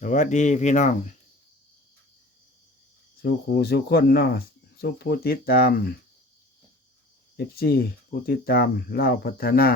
สวัสดีพี่น้อง สุขูสุขคนเนาะสุผู้ติดตามเอฟซีผู้ติดตามเล่าพัฒนา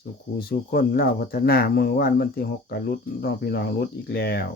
สุขูสุขคนเล่าพัฒนาเมื่อวานวันที่หกกับรุดน้องพี่น้องรุดอีกแล้ว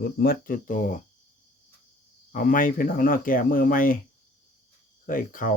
รุดมดจุดโต เอาไม้พี่น้องนาะแก่มือไม้เคยเข่า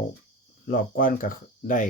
รอบก้อนกับได้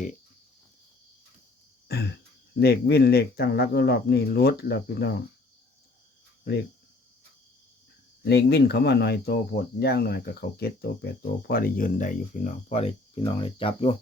เลขวินเหลขตั้งรักรอบนี้รุดแล้วพี่น้อง เลขเลขวิ่นเขามาหน่อยโตผดย่างหน่อยกับเขาเก็ตโตแปดโตพ่อได้ยืนได้อยู่พี่น้องพ่อได้พี่น้องได้จับอยู่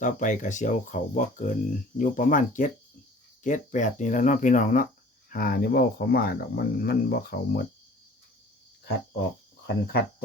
ต่อไปกับเสียวเขาบ่เกิน อยู่ประมาณเก็ตเก็ตแปดนี่แล้วเนาะพี่น้องเนาะหานี่บ่เขามาดอกมันมันบ่เขาหมด คัดออกคันคัดโต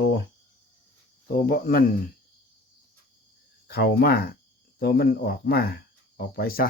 โตบ่มัน เข้ามาโตมันออกมา ออกไปซะ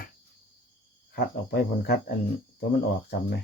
คัดออกไปผลคัด อันตัวมันออกจำไหม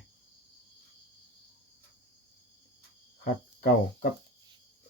คัด เก่ากับ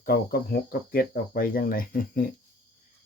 เก่ากับหกกับเก็ดออกไปยังไง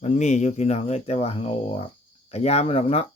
มันมีอยู่พี่น้องเอ้ยแต่ว่างเอาออกกระยามันหรอกเนาะ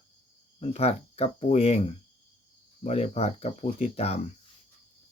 มันผัดกับปูเองบ่ได้ผัดกับผู้ติดตาม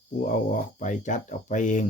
ผู้เอาออกไปจัดออกไปเอง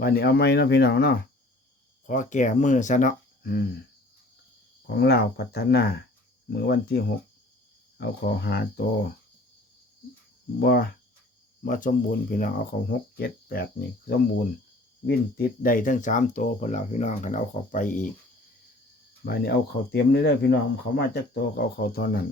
วันนี้เอาไหมเนาะพี่น้องเนาะขอแก่มือซะเนาะอืม ของเราพัฒนาเมื่อวันที่หกเอาขอหาโตบ่บ่สมบูรณ์พี่น้องเอาเขาหกเจ็ดแปดนี่ สมบูรณ์ วิ่นติดได้ทั้งสามตัวพอเราพี่น้องกันเอาเขาไปอีกบานนี้เอาเขาเตรียมเรื่อยๆพี่น้องเขามาจากตัวเอาเขาเท่านั้น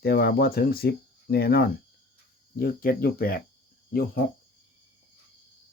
แต่ว่าบ่ถึงสิบแน่นอนยุเจ็ดยุแปดยุหก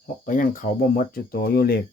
หกก็ยังเขาบ่หมดจุดโตอยู่เลข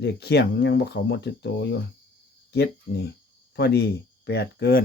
เลขเคียงยังบ่เขาหมดจุดโตอยู่เจ็ดนี่ พอดีแปดเกิน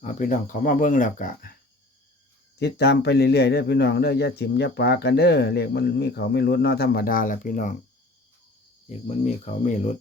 เอาพี่น้องเขามาเบิ่งแล้วกะ ติดตามไปเรื่อยๆเด้อพี่น้องเด้อย่าถิ่มย่าปากันเด้อเลขมันมีเขาไม่รุดเนาะธรรมดาละพี่น้องเลขมันมีเขาไม่รุด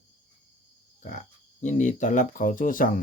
กะยินดีต้อนรับเขาสู่สั่ง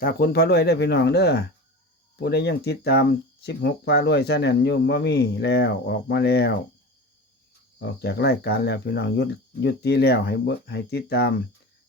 ถ้าคุณพระรวยเด้อพี่น้องเด้อผู้ใดยังติดตามสิบหกพระรวยซะแน่นยู่บ่มีแล้วออกมาแล้ว ออกจากรายการแล้วพี่น้องหยุดหยุดตีแล้วให้ให้ติดตาม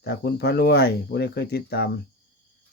ถ้าคุณพระรวย ผู้ใดเคยติดตาม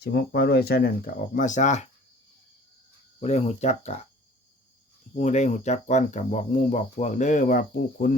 สิบหกพระรวยซะแน่นก็ออกมาซะผู้ใดหูจักกะ ผู้ใดหูจักก่อนกับบอกมู่บอกพวกเด้อว่าผู้คุณ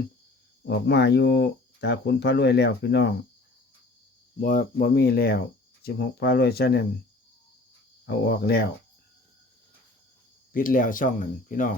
ออกมาอยู่ตาคุณพระรวยแล้วพี่น้องบ่บ่มีแล้วสิบหกพระรวยชาแนลเอาออกแล้ว ปิดแล้วช่องนั้นพี่น้อง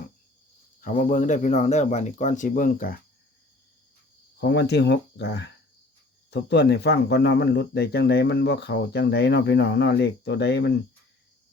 เขามาเบิ้งได้พี่น้องเด้อบัดนี้ก่อนสิเบิ้งกะ ของวันที่หกกะทบทวนให้ฟังก่อนนาะมันหลุดได้จังใดมันบ่เข้าจังใดนาะพี่น้องนาะเลขตัวใดมัน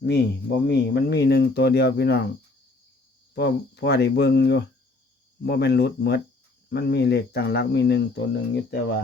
มีบ่มีมันมีหนึ่งตัวเดียวพี่น้อง พ่อพ่อได้เบิ่งอยู่บ่แม่นหลุดหมด มันมีเลขตั้งหลักมีหนึ่งตัวหนึ่งอยู่แต่ว่า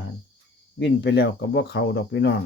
วิ่นไปแล้วก็บ่เขาดอกพี่น้อง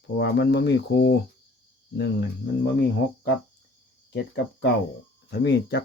เพราะว่ามันบ่มีครูหนึ่งมันบ่มีหกกับเจ็ดกับเก้าถ้ามีจัก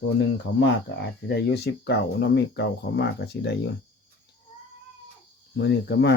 ตัวหนึ่งเขามากก็อาจจะได้ยู่สิบเก้าเนาะมีเก้าเขามากก็สิได้ยู่มื้อนี้ก็มา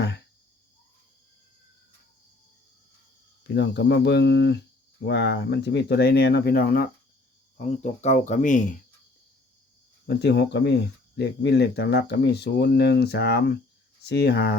พี่น้องก็มาเบิ่งว่ามันจะมีตัวใดแน่เนาะพี่น้องเนาะ ของตัวเก่าก็มี วันที่หกก็มีเลขวินเลขต่างหลักก็มีศูนย์หนึ่งสามสี่ห้า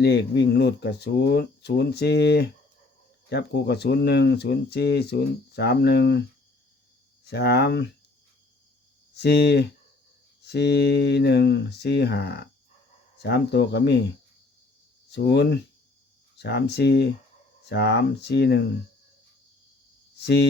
เลขวิ่งรูดกับศูนย์ศูนย์สี่จับคู่กับศูนย์หนึ่งศูนย์สี่ศูนย์สามหนึ่งสามสี่สี่หนึ่งสี่ห้าสามตัวก็มีศูนย์สามสี่สามสี่หนึ่ง สี่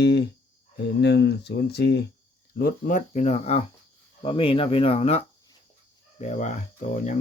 หนึ่งศูนย์สี่ลดมดพี่น้องเอาบ่มีนะพี่น้องเนาะแปลว่าตัวยัง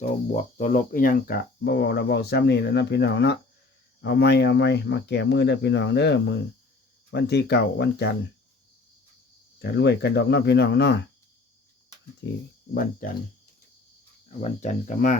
ตัวบวกตัวลบอีหยังกะบ่บอกเราเบาซ้ำนี่แล้วนะพี่น้องเนาะเอาไม่เอาไม่มาแก้มือเด้อพี่น้องเด้อมือวันที่เก่าวันจันทร์จะรวยกันดอกเนาะพี่น้องเนาะวันที่วันจันทร์วันจันทร์ก็มา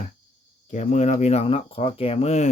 แก่มือเนาะพี่น้องเนาะขอแก่มือ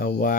เอาว่า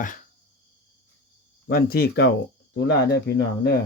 วันที่เก้าตุลาได้พี่น้องเด้อ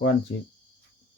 ก่อนสิ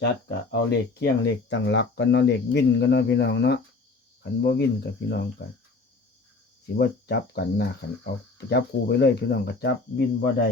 จัดก็เอาเหลขเคี่ยงเหลขตั้งหลักกันเนาะเลขวินกันเนาะพี่น้องเนาะขันบ่วินกับพี่น้องกันสิว่าจับกันนะขันเอาจับคูไปเลย พี่น้องก็จับวินบ่ได้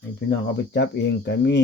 ให้พี่น้องเอาไปจับเองก็มี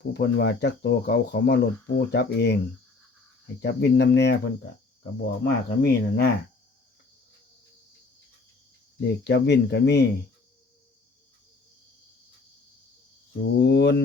ผู้พนว่าจักโตเอาเขามาหลดปูจับเอง ให้จับบินนำแน่เพิ่นก็ก็บอกมากก็มีน่ะนะ เลขจับวินก็มีศูนย์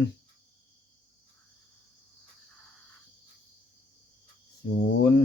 ศูนย์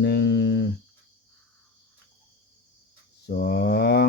หนึ่งสอง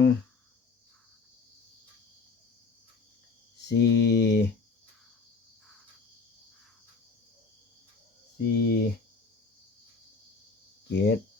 สี่สี่เจ็ด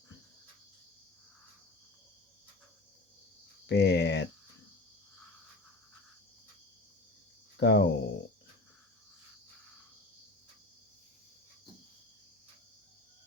แปดเก้า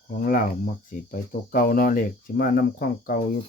ของเรามักสิไปตัวเก่าเนาะเลขสิมานำข้องเก่าอยู่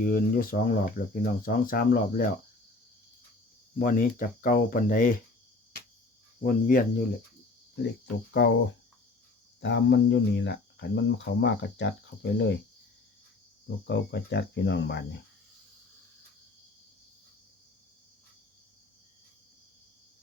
ยืนอยู่สองรอบแล้วพี่น้องสองสามรอบแล้ววันนี้จะเก่าปันใดวนเวียนอยู่เลยเลขตัวเก่าตามมันอยู่นี่แหละขันมันเขามากระจัดเข้าไปเลยตัวเก่ากระจัดพี่น้องบ้านนี่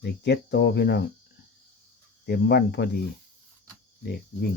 เลขเก็ตโตพี่น้อง เต็มวันพอดีเลขวิ่ง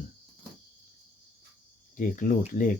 เลขลูดเลข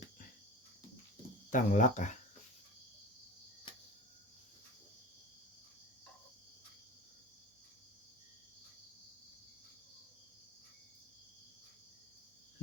ตั้งลักอะ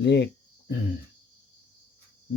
เลข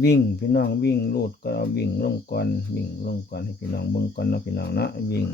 วิ่งพี่น้องวิ่งลูดก็เอาวิ่งลงก่อนวิ่งลงก่อนให้พี่น้องเบิ่งก่อนนะพี่น้องนะวิ่ง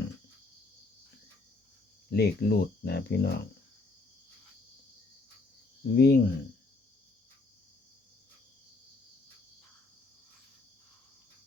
เลขลูดนะพี่น้อง วิ่ง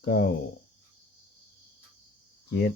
เก้า เจ็ด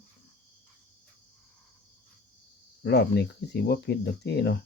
รอบนี้คือสิว่าผิดดอกที่เนาะ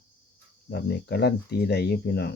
รอบนี้การันตีได้อยู่พี่น้อง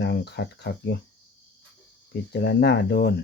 นางขัดขักอยู่ พิจารณาโดน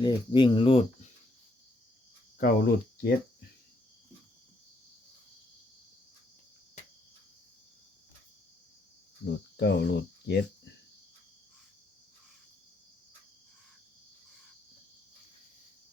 เลขวิ่งรูด ก้ารูดเจ็ดรูดเก้ารูดเจ็ด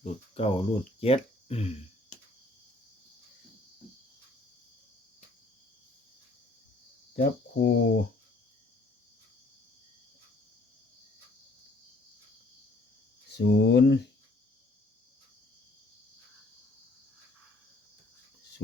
หลุดเก้าหลุดเจ็ดจับคูศูนย์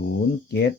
ศูนย์เจ็ด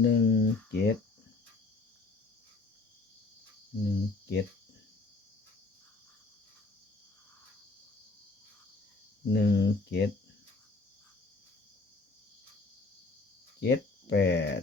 หนึ่งเจ็ดหนึ่งเจ็ดหนึ่งเจ็ดเจ็ดแปด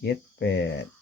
เจ็ดแปด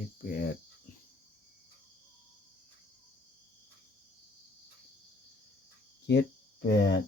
จ็ดแปดเจ็ดแปด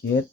เจ็ด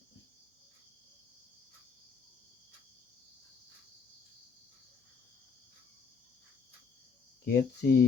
เจ็ดสี่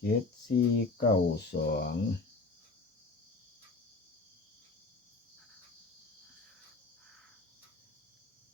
เจ็ดสี่เก้าสอง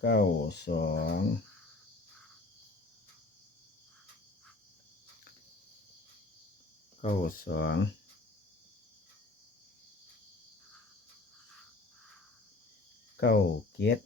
เก้าสองเก้าสองเก้าเจ็ด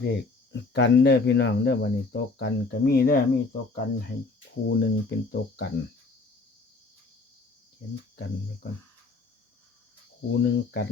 เด็กกันเด้อพี่น้องเด้อวันนี้โตกันก็มีเด้อมีโตกันให้ครูหนึ่งเป็นโตกัน เขียนกันไว้ก่อนคู่หนึ่งกัน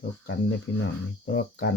ตัวกันได้พี่น้องนี่ตัวกัน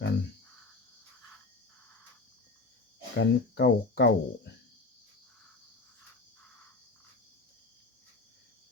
กัน กันเก้าเก้า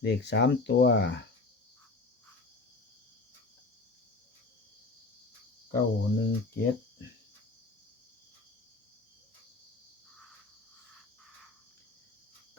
เลขสามตัวเก้าหนึ่งเจ็ด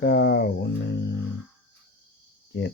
เก้าหนึ่งเจ็ด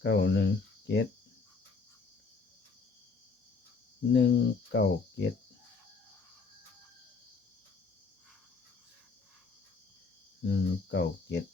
เก้าหนึ่งเจ็ดหนึ่งเก้าเจ็ดหนึ่งเก้าเจ็ด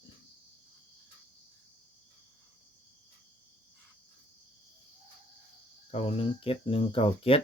เก้าหนึ่งเจ็ดหนึ่งเก้าเจ็ด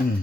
อืม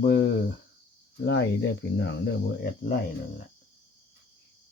เบอร์ไล่ได้อพี่น้องเด้เบอร์แอดไล่นั่นแหละ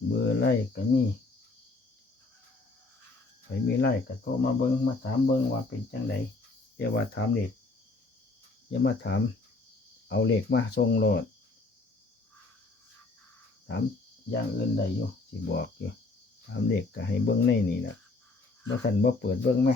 เบอร์ไล่ก็มีใครมีไล่ก็โทรมาเบิ้งมาถามเบิ้งว่าเป็นจังไดเรียกว่าถามเด็กอย่ามาถาม เอาเหล็กมาส่งโหลด ถาม อย่างอื่นได้อยู่สิบอกอยู่ถามเด็กก็ให้เบิ้องในนี่แหละบ่สันบ่เปิดเบิ้องไหม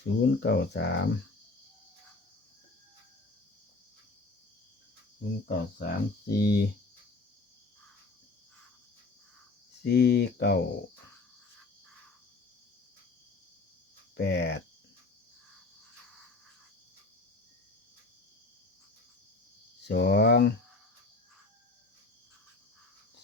ศูนย์เก้าสามศูนย์เก้าสามสี่สี่เก้าแปดสอง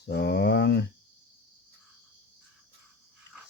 สอง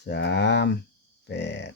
สามแปด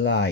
ไล่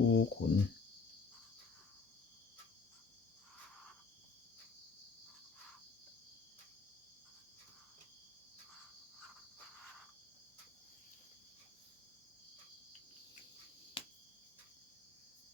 ปูขุน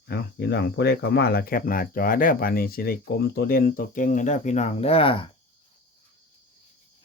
เอาพี่น้องผู้ใดเข้ามาละแคปหน้าจอเด้อป่านนี้สิได้กลมตัวเด่นตัวเก่งเด้อพี่น้องเด้อ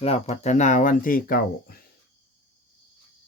เราพัฒนาวันที่เก้า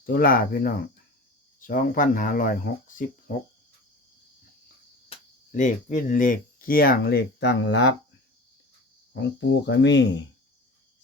ตุลาพี่น้องสองพันห้าร้อยหกสิบหก เลขวิ่นเลขเคียงเลขตั้งหลัก ของปูก็มี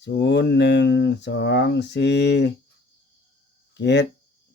ศูนย์หนึ่งสองสี่เจ็ด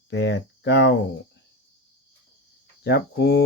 แปดเก้าจับคู่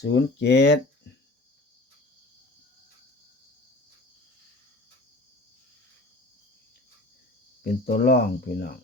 ศูนย์เจ็ดเป็นตัวร่องพี่น้อง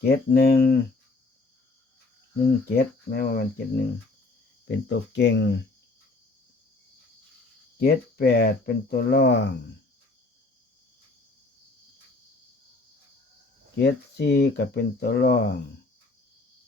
เจ็ดหนึ่งหนึ่งเจ็ดแม้ว่ามันเจ็ดหนึ่ง เป็นตัวเก่งเจ็ดแปดเป็นตัวร่องเจ็ดสี่ก็เป็นตัวร่อง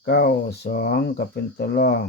เก้าสองก็เป็นตัวร่อง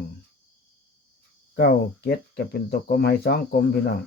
เก้าเก็ดก็เป็นตัวกลมให้สองกลมพี่น้อง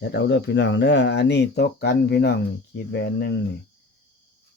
จัดเอาเด้อพี่น้องเด้ออันนี้ตกกันพี่น้องขีดแหวนหนึ่งนี่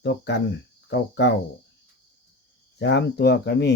ตกกันเก้าเก้าสามตัวก็มี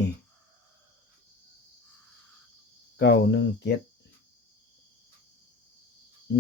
เก้าหนึ่งเก็ด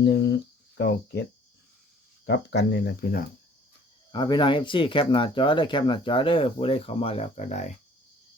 หนึ่งเก้าเก็ดกลับกันนี่นะพี่น้องเอาพี่น้องเอฟซีแคปหน้าจอเด้อแคปหน้าจอเด้อผู้ใดเข้ามาแล้วก็ได้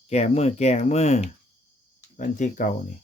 แก่มือแก่มือวันที่เก่านี่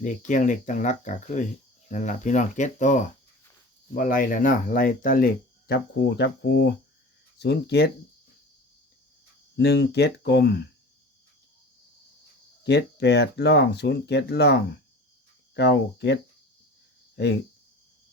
เล็กเกียงเล็กตั้งรักก็คือนั่นแหละพี่น้องเก็ตโตว่าไล่แล้วเนาะไล่ตะเล็กจับคูจับคูศูนย์เก็ตหนึ่งเก็ตกลม เก็ตแปดล่องศูนย์เก็ตล่องเก้าเก็ตเอ้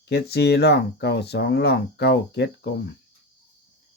เก็ตสี่ล่องเก้าสองล่องเก้าเก็ตกลม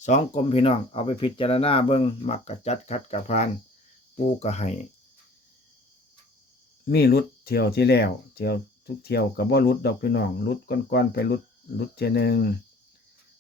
สองกลมพี่น้องเอาไปพิจารณาเบิ้งมักกะจัดคัดกะพานปูก็ให้มีรุดเที่ยวที่แล้ว เที่ยวทุกเที่ยวกับว่ารุดดอกพี่น้องรุดก้อนๆไปรุดรุดเที่ยหนึ่ง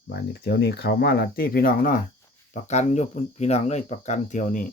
บ้านนี้เที่ยวนี้เขามาละที่พี่น้องเนาะประกันยกพี่น้องเอ้ยประกันเที่ยวนี้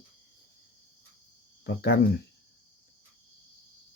ประกัน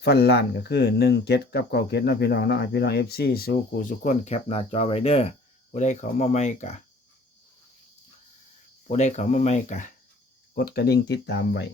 ฟันล้านก็คือหนึ่งเจ็ดกับเก้าเจ็ดนาะพี่น้องเนาะให้พี่น้องเอฟซีสู้กูสุกคนแคปหน้าจอไว้เด้อผู้ใดเขามาใหม่กะผู้ใดเขามาใหม่กะกดกระดิ่งติดตามไว้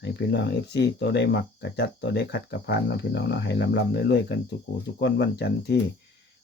ให้พี่น้องเอฟซีตัวใดมักกระจัดตัวใดขัดกระพานนาะพี่น้องเนาะให้ลำลำเรื่อยๆกันสุกูสุกคนวันจันทร์ที่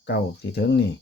เก้าที่ถึงนี่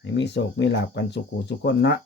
ให้มีโศกมีลาบกันสุกูสุกคนเนาะ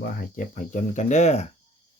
ว่าให้เจ็บให้จนกันเด้อ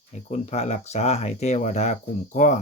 ให้คุณพระรักษาให้เทวดาคุ้มครอง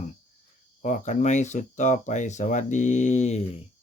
พอกันไม่สุดต่อไปสวัสดี